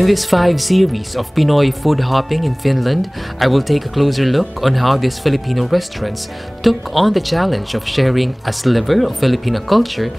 In this five series of Pinoy food hopping in Finland, I will take a closer look on how these Filipino restaurants took on the challenge of sharing a sliver of Filipino culture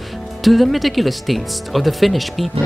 to the meticulous taste of the Finnish people.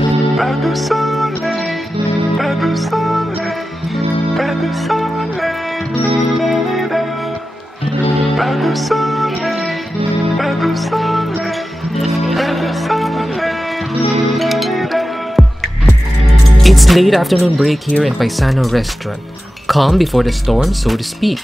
Late afternoon break here in Paisano restaurant. Calm before the storm, so to speak.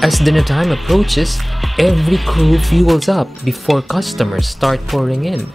As dinner time approaches, every crew fuels up before customers start pouring in.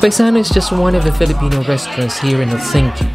Paisano is just one of the Filipino restaurants here in Helsinki.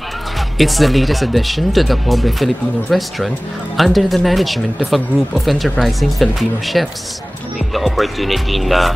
It's the latest addition to the Pobre Filipino restaurant under the management of a group of enterprising Filipino chefs. Having the opportunity na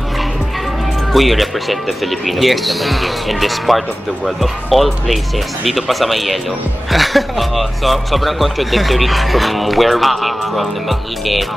we represent the Filipino Yes. food naman here in this part of the world of all places dito pa sa may yellow Oo, so sobrang contradictory from where we came from na mainit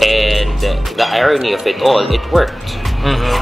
and the irony of it all it worked.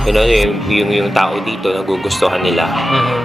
You know yung, yung, yung tao dito nagugustuhan nila.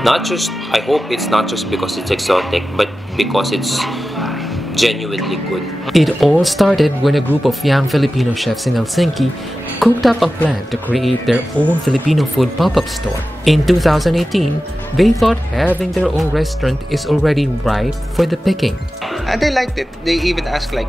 Not just I hope it's not just because it's exotic but because it's genuinely good It all started when a group of young Filipino chefs in Helsinki cooked up a plan to create their own Filipino food pop-up store. In 2018, they thought having their own restaurant is already ripe for the picking. And they liked it. They even asked like,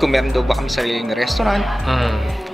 kung meron daw ba kami sariling restaurant.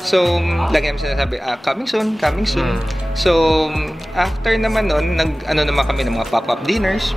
So, mm, lagi namin sinasabi, ah, coming soon, coming soon. So, mm, after naman nun, nag, ano naman kami ng mga pop-up dinners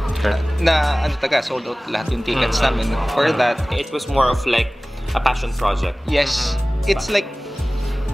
na, ano taga, sold out lahat yung tickets namin for that. it was more of like a passion project Yes, it's like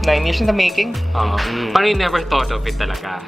nine years in the making. Oo. Mm. Parang you never thought of it talaga.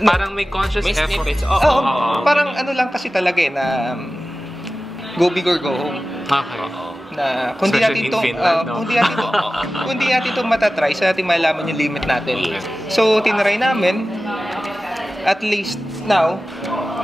Parang may conscious may effort. snippets oo Oo, oo. parang ano lang kasi talaga eh, na um, go big or go home. Okay. Na kung di natin Especially in to Finland, uh, no? kung di natin to kung di natin to matatry sa natin malaman yung limit natin. So tinry namin at least now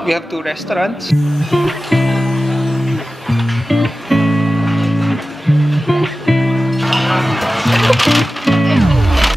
we have two restaurants.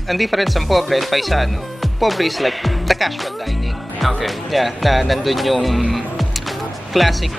Ang difference ng pobre and paisano pobre is like the casual dining. Okay. yeah na nandun yung classic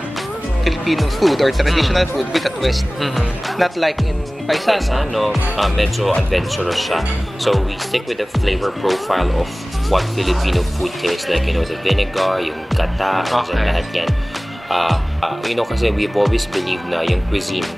Filipino food or traditional food with a twist Mhm. Not like in Paisano. Paisano, uh, medyo adventurous siya. So we stick with the flavor profile of what Filipino food tastes like. You know, the vinegar, yung gata, okay. lahat yan. Uh, uh, you know, kasi we've always believed na yung cuisine,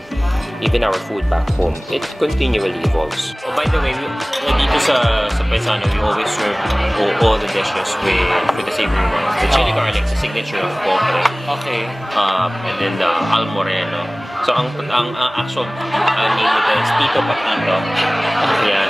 even our food back home, it continually evolves. Oh, by the way, we, uh, dito sa, sa Paisano, we always serve all, all the dishes with, with the savory ones. The chili Oh. garlic, the signature of Pobre. Okay. um, and then the Al Moreno. So ang ang, ang actual uh, name nito is Tito Patito. Yan.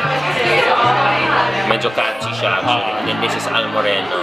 Medyo catchy siya actually. And then this is Al Moreno.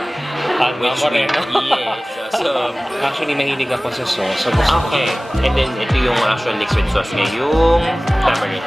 Al which we- Moreno? yes. So, Actually, mahilig ako sa sauce. So, gusto ko okay. And then ito yung actual liquid sauce niya, yung tamarind.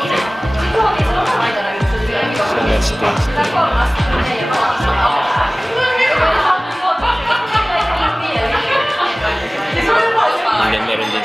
Okay. So, let's taste it.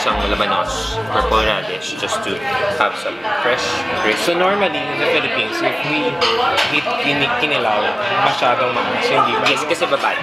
Siyang labanos, purple radish, just to have some fresh, crisp. So, normally, in the Philippines, if we eat kinilaw, masyadong maalas. Hindi? Yes, kasi babad.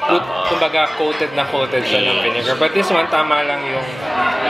Kut- kumbaga coated na coated siya ng vinegar. But this one, tama lang yung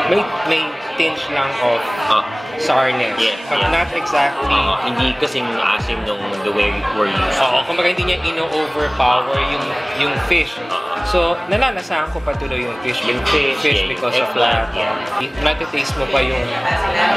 may may tinge lang of Ah, sourness. Yes, but yes. not exactly. Oo, hindi kasing asim nung the way we're used. Oo, kumbaga hindi niya ino-overpower yung yung fish. So, nalalasahan ko pa tuloy yung fish. Yung fish, yeah, yung because of that. Yeah. Natitaste mo pa yung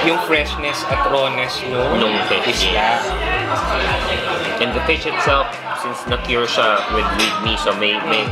yung freshness at rawness nung, Nung fish, isda. And the fish itself, since na-cure siya with, with miso, may, may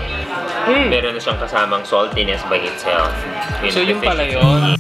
Mm. meron na siyang kasamang saltiness by itself. Yun, So, fish pala yun.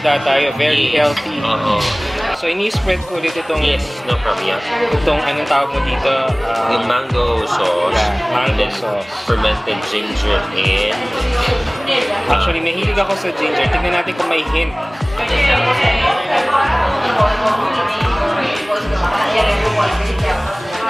Isda tayo. Very Yes. healthy. Oo. So, ini-spread ko ulit itong Yes, no problem. Yeah. itong anong tawag mo dito? Ah, Yung mango sauce, Yeah, mango sauce. fermented ginger and Actually, mahilig ako sa ginger. Tingnan natin kung may hint.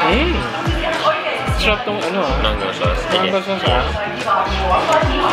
Mmm! Sarap tong ano ah. mango sauce. Mango sauce ah.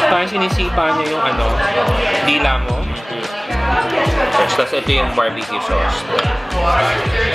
Parang sinisipa niya yung ano, dila mo. Yes, Tapos ito yung barbecue sauce.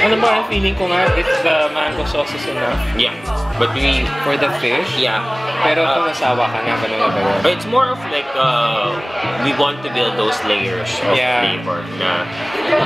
Ano ba ang feeling ko nga, it's the mango sauce is enough Yeah. But we, for the fish. yeah. Pero Uh, kung nasawa ka na, gano'n na gano'n. But it's more of like uh, we want to build those layers of Yeah. flavor na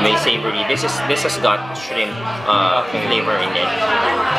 may savory. This is this has got shrimp uh, Okay. flavor in it.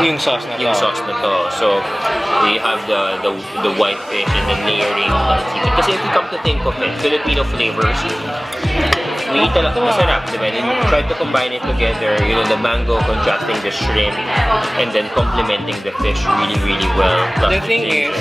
Yung sauce na to. Yung sauce na to. So we have the the the white fish and then layering. Kasi if you come to think of it, Filipino flavors, talaga masarap, di ba? And try to combine it together, you know, the mango contrasting the shrimp and then complementing the fish really, really well. Plus The thing is,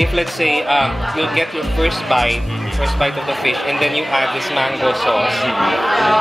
if let's say um, you'll get your first bite, first bite of the fish, and then you add this mango sauce,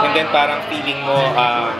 and then parang feeling mo um,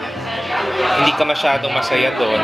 hindi ka masyadong masaya doon.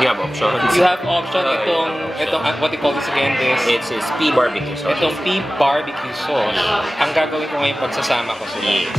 you have options. You have option itong, itong uh, what you call this again, this It's, it's pea barbecue sauce. Itong beef barbecue sauce, ang gagawin ko ngayon pagsasama ko sila. Yes.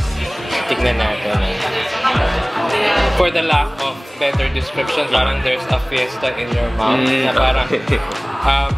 Tignan natin. For the lack of better description, parang there's a fiesta in your mouth Mm. na parang um,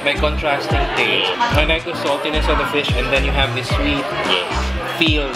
may contrasting taste. I like the saltiness of the fish and then you have this sweet Yes. feel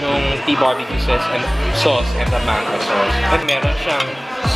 nung tea barbecue sauce and sauce and the mango sauce. And meron siyang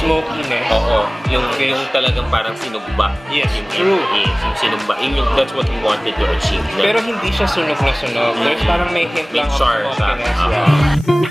smokiness. Oo. Yung, yung talagang parang sinugba. Yes, yung, true. Yes, yung sinugba. Yun yung, that's what we wanted to achieve. Na, Pero hindi siya sunog na sunog. There's parang may hint May lang of char smokiness. ah. Yeah.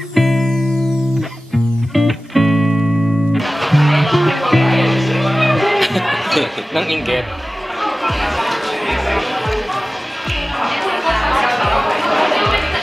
ng inggit.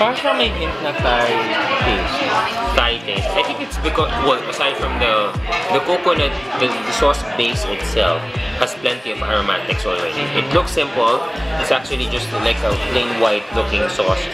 Parang may hint na Thai taste. Thai taste. I think it's because, well, aside from the the coconut, the, the sauce base itself has plenty of aromatics already. It looks simple. It's actually just like a plain white looking sauce.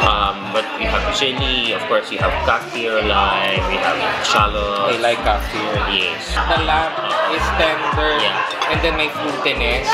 Um, but we have chili, of course, you have kaffir lime, we have shallots. I like kaffir. Yes. The lamb is tender Yeah. and then may fruitiness.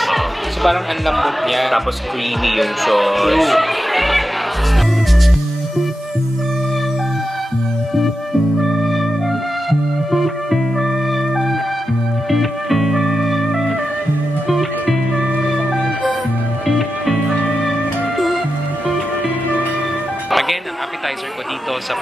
So parang ang lambot niya. Tapos creamy yung sauce. True.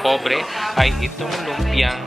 Pobre ay itong lumpiang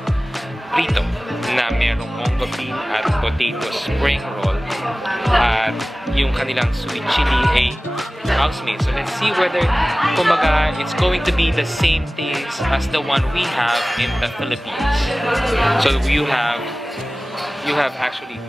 prito na merong munggo bean at potato spring roll at yung kanilang sweet chili ay house-made. So let's see whether kumbaga it's going to be the same taste as the one we have in the Philippines. So you have you have actually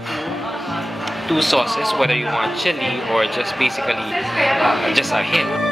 two sauces whether you want chili or just basically uh, just a hint.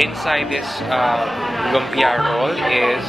Inside this uh, lumpia roll is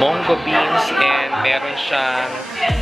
mongo beans and meron siyang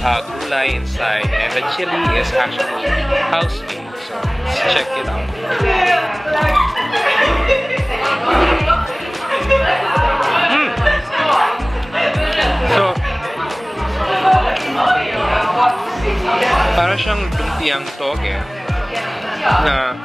uh, gulay inside and the chili is actually house made. So let's check it out. Mm. So para siyang lumpiang toge na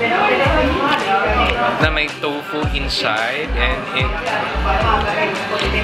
na may tofu inside and it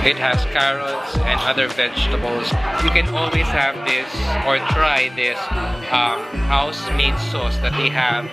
it has carrots and other vegetables. You can always have this or try this um, house-made sauce that they have.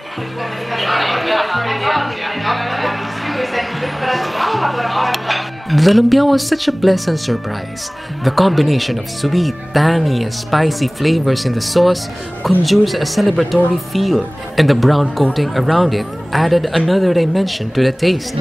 The lumpia was such a pleasant surprise. The combination of sweet, tangy, and spicy flavors in the sauce conjures a celebratory feel, and the brown coating around it added another dimension to the taste.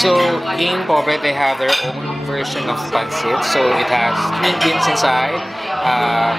So in Pobre, they have their own version of pancit. So it has green beans inside, uh,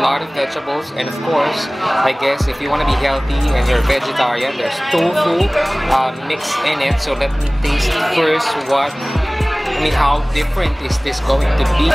a lot of vegetables, and of course, I guess if you want to be healthy and you're vegetarian, there's tofu uh, mixed in it. So let me taste first what, I mean, how different is this going to be?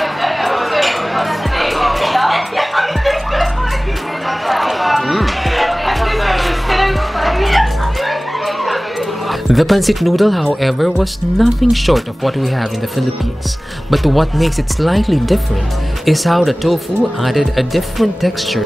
The pancit noodle, however, was nothing short of what we have in the Philippines. But what makes it slightly different is how the tofu added a different texture.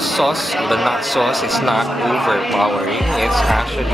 The sauce, the nut sauce, is not overpowering. It's actually,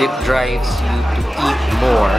it drives you to eat more.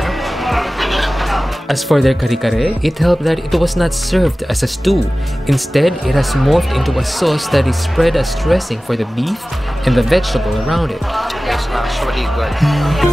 As for their kare-kare, it helped that it was not served as a stew. Instead, it has morphed into a sauce that is spread as dressing for the beef and the vegetable around it. It's actually good.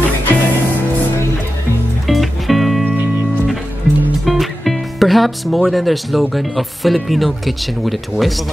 Perhaps more than their slogan of Filipino kitchen with a twist,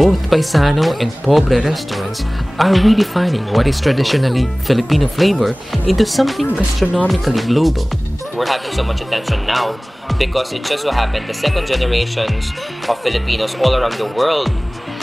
both Paisano and Pobre restaurants are redefining what is traditionally Filipino flavor into something gastronomically global. We're having so much attention now because it just so happened the second generations of Filipinos all around the world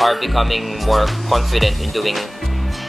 are becoming more confident in doing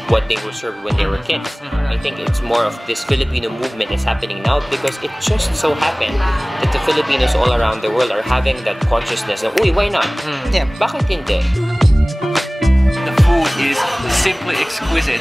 what they were served when they were mm-hmm. kids. Mm-hmm. I think it's more of this Filipino movement is happening now because it just so happened that the Filipinos all around the world are having that consciousness of, uy, why not? Mm-hmm. Yeah. Bakit hindi? the food is simply exquisite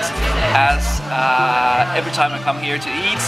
as uh, every time I come here to eat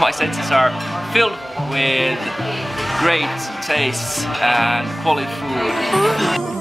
my senses are filled with great tastes and quality food.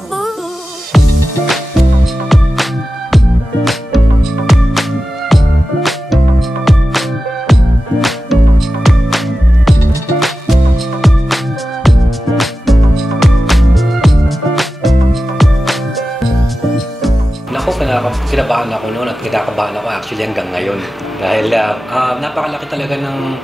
Kinaka- kinabahan ako noon at kinakabahan ako actually hanggang ngayon. Dahil ah, ah, napakalaki talaga ng,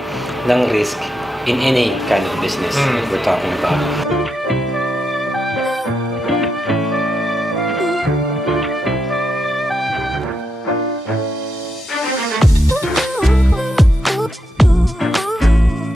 ng risk in any kind of business that we're talking about.